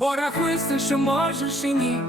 Порахуй все, що можеш і ні,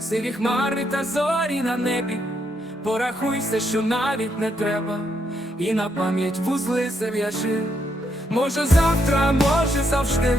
сиві хмари та зорі на небі, порахуй все, що навіть не треба, і на пам'ять вузли зав'яжи. Може завтра, може завжди,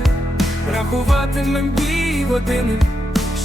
рахуватимем і години,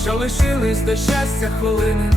що лишились до щастя хвилини,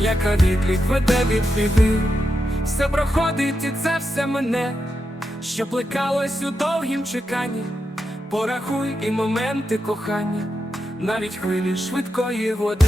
яка відлік веде від біди. Все проходить і це все мене, що плекалось у довгім чеканні. Порахуй і моменти кохання, навіть хвилі швидкої води.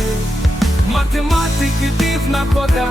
Математики дивна хода,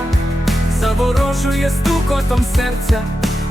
заворожує стукотом серця,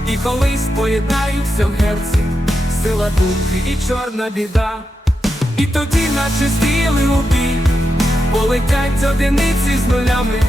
і колись поєднаються в герці, сила думки і чорна біда. І тоді, наче стріли у бій, полетять одиниці з нулями,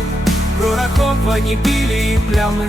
прораховані білі плями,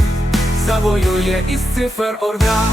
завоює із цифр орда.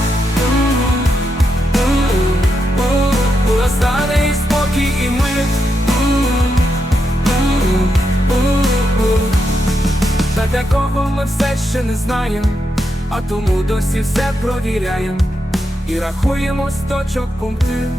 Настане і спокій і кого ми все ще не знаємо, а тому досі все провіряємо і рахуємо з точок пункти.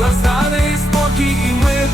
Настане спокій і мир.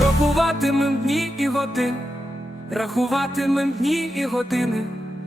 Рахуватимем дні і години, рахуватимем дні і години,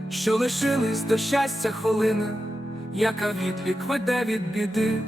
що лишились до щастя хвилини, яка відлік веде від біди.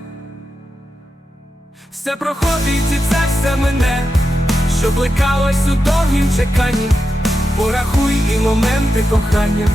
Все проходить і це все мене, що блекалось у довгім чеканні, порахуй і моменти кохання,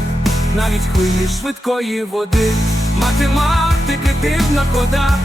навіть хвилі швидкої води, математики дивна хода,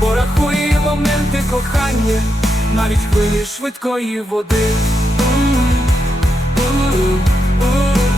порахуй і моменти кохання. Навіть хвилі швидкої води.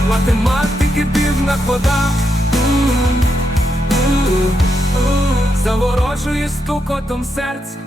Математики дивна хода. Стукотом серця,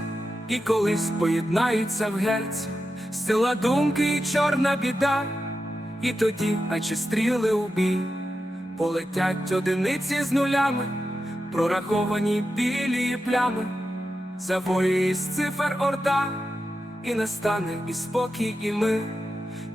і колись поєднаються в герці, сила думки і чорна біда, і тоді, наче стріли у бій, полетять одиниці з нулями, прораховані білі плями, завоює із цифр орда і настане і спокій, і ми.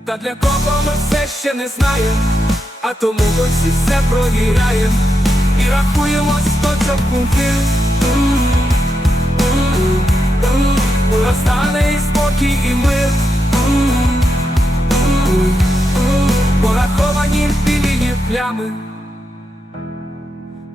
Та для кого ми все ще не знаємо, а тому досі все провіряємо і рахуємо з точок Настане і спокій, і мир. Пораховані білі плями.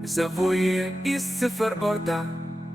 Завоює із цифр орда,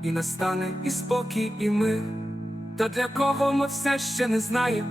і настане і спокій, і мир. Та для кого ми все ще не знаємо,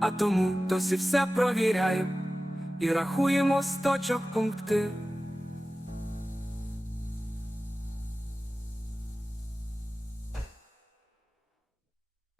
а тому досі все провіряємо і рахуємо з точок пункти.